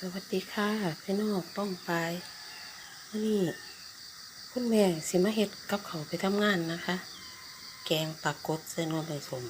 สวัสดีค่ะพี่น้องป้องปายวันนี้คุณแม่สิมาเฮ็ดกับเขาไปทำงานนะคะ แกงปลากดใส่นมใบสม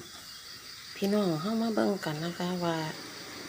พี่น้องเข้ามาเบิ่งกันนะคะว่า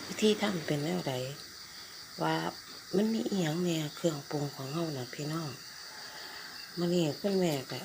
วิธีทำเป็นแนวใดว่ามันมีอีหยังแน่เครื่องปรุงของเฮาน่ะพี่น้องมื้อนี้คุณแม่ก็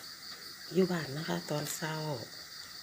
อยู่บ้านนะคะ ตอนเช้า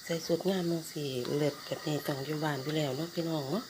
ใส่สุดงามมังสีเลือดแบบนี้ต้องอยู่บ้านอยู่แล้วเนาะพี่น้องเนาะ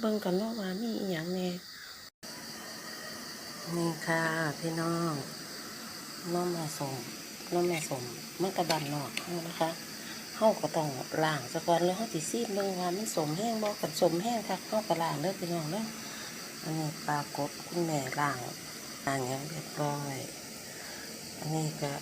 เบิ่งกันเนาะว่ามีอีหยังแน่ นี่ค่ะพี่น้องน้องแม่สมน้องแม่สมมันกระดันนอกเฮานะคะเฮาก็ต้องล้างซะก่อนแล้วเฮาสิซีดเบิ่งว่ามันสมแห้งบ่กันสมแห้งคักเฮาก็ล้างเด้อพี่น้องเด้ออันนี้ปลากดคุณแม่ล้างล้างอย่างเรียบร้อยอันนี้ก็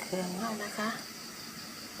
เครื่องเฮานะคะ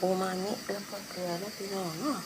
อูมามิแล้วก็เกลือแล้วพี่น้องเนาะ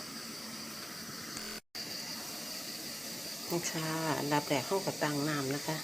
นี่ค่ะอันดับแรกเฮาก็ตั้งน้ำนะคะ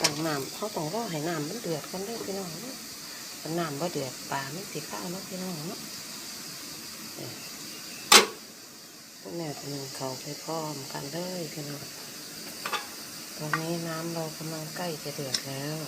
ตั้งน้ำเขาต้องรอให้น้ำมันเดือดกันได้พี่น้องเนาะถ้าน้ำบ่เดือดปลาไม่สิข้าวเนาะพี่น้องเนาะพวกแม่จะนึ่งเขาไปพร้อมกันเลยพี่น้องตอนนี้น้ำเรากำลังใกล้จะเดือดแล้ว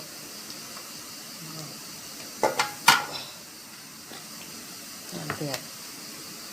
น้ำเดือด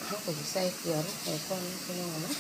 เขาก็จะใส่เกลือลงไปก่อนพี่น้องนะ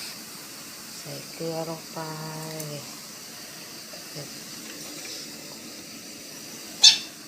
ใส่เกลือลงไป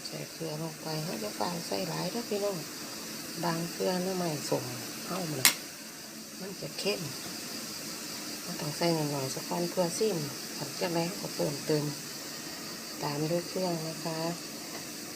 ใส่ เกลือลงไปให้จะฟางใส่หลายถ้าพี่น้องบางเกลือเนื้อใหม่สมเข้ามันน่ะมันจะเข้มมันต้องใส่หน่อยๆสักก้อนเพื่อซิมผัดจะแรงก็เพิ่มเติมตามด้วยเครื่องนะคะ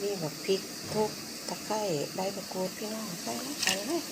นี่แบบพริกทุกตะไคร้ใบมะกรูดพี่น้องใส่ลงไปเลย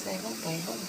ใส่ลงไปห้อง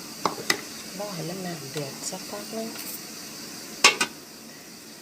รอให้มันน้ำเดือดสักพักนึง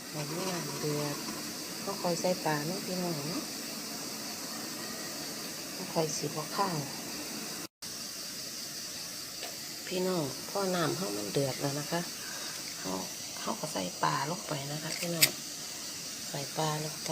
ให้มันน้ำเดือดก็คอยใส่ปลาเนาะพี่น้องเนาะ ไฟสีบข้าวพี่น้องพ่อน้ำเขามันเดือดแล้วนะคะเขาเขาก็ใส่ปลาลงไปนะคะพี่น้องใส่ปลาลงไป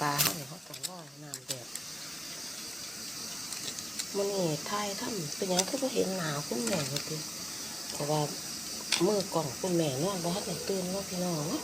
ปลาเขาเนี่ยเขาต้องรอน้ำเดือดมันนี่ไทยทำเป็นหยังคือเห็นหนาวคุณแม่เลยทีแต่ว่ามือกล่องคุณแม่นอนบ่ทันได้ตื่นเนาพี่น้องนะ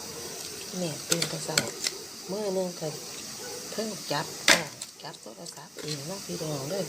แม่ตื่นแต่เช้ามือหนึงก็เพิ่งจับกล้อง จับโทรศัพท์เองเนาะพี่น้องเลย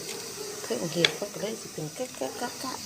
เครื่องเห็ดก็เลยสิเป็นแก๊กแก๊กกักกัก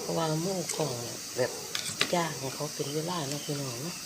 เพราะว่ามือกล่องเนี่ยแบบจ้างเขาเป็นเวลาเนาะพี่น้องเนาะ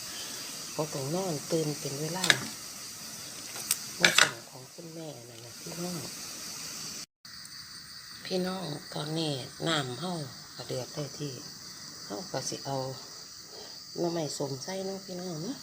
เขาต้องนอนตื่นเป็นเวลามือกล่งของคุณแม่นั่นนะพี่น้องพี่น้องตอนนี้น้ำเฮากระเดือดได้ที่เฮาก็สิเอาน้ำไม้สมใส่เนาะพี่น้องเนาะ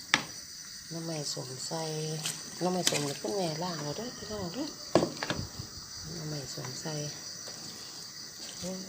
น้ำไม่สมใส่น้ำไม่สมนี่คุณแม่ล่างเราด้วยพี่น้องด้วยน้ำไม่สมใส่เอ้ย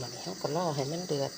มันนี้เขาก็ล่อให้มันเดือด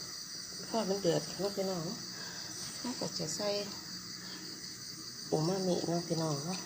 พอมันเดือดเนาะพี่น้องเนาะเขาก็จะใส่อูมามิเนาะพี่น้องเนาะ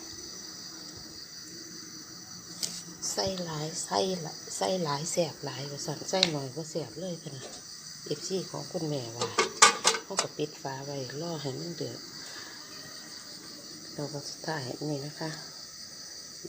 ใส่หลายใส่หลายใส่หลายแสบหลายก็สั่นใส่หน่อยก็แสบเลยค่ะนะเอฟซีของคุณแม่ว่าเขาก็ปิดฝาไว้ล่อให้มันเดือด เราก็สุดท้ายนี่นะคะ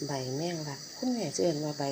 ใบแมงลักคุณแม่จะเอินว่าใบ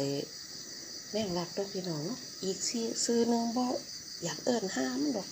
แมงลักเด้วยพี่น้องเนาะอีกซีซื้อหนึ่งบ่อยากเอินห้ามันดอก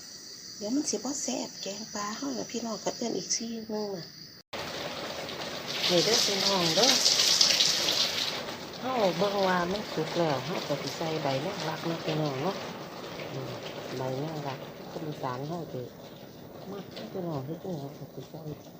เดี๋ยวมันสิบ่แซ่บแกงปลาเฮาน่ะพี่น้องก็เอินอีกซีหนึงน่ะนี่เด้อพี่น้องเด้อเฮาเบิ่งว่ามันสุกแล้วเฮาก็สิใส่ใบแมงลักเนาะพี่น้องเนาะใบแมงลักคนอีสานเฮาสิมักพี่น้องที่นี่ก็สิใส่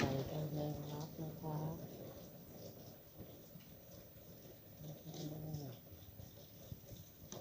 ใส่ใบแมงลักนะคะ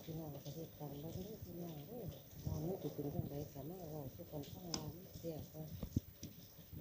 พี่น้องประเทศกันแล้วนี่พี่น้องเอ้ยเราไม่ถูกเป็นจังไดสามารถเราทุกคนฟังเราไม่เสียก็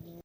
นี่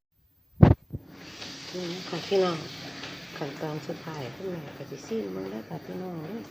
นะคะพี่น้องขั้นตอนสุดท้ายคุณแม่ก็จะซีมมึงแล้วค่ะพี่น้องเอ้ย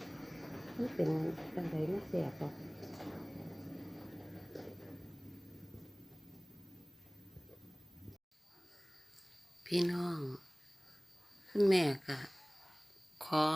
มันเป็นจังไดไม่เสียหรอก พี่น้องคุณแม่ก็ขอ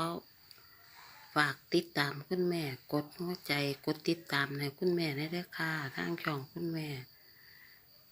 ฝากติดตามคุณแม่ กดหัวใจกดติดตามในคุณแม่ได้ด้วยค่ะทางช่องคุณแม่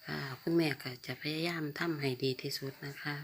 ค่ะ คุณแม่ก็จะพยายามทำให้ดีที่สุดนะคะ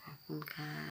ขอบคุณค่ะ